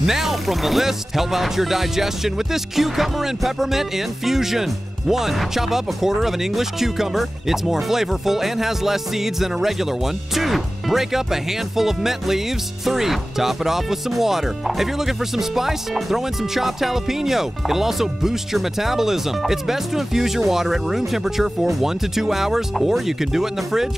Now from the list, help out your digestion with this cucumber and peppermint infusion. 1. Chop up a quarter of an English cucumber. It's more flavorful and has less seeds than a regular one. 2. Break up a handful of mint leaves. 3. Top it off with some water. If you're looking for some spice, throw in some chopped jalapeno. It'll also boost your metabolism. It's best to infuse your water at room temperature for 1 to 2 hours, or you can do it in the fridge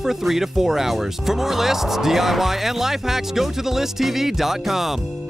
for 3 to 4 hours. For more lists, DIY, and life hacks, go to thelisttv.com.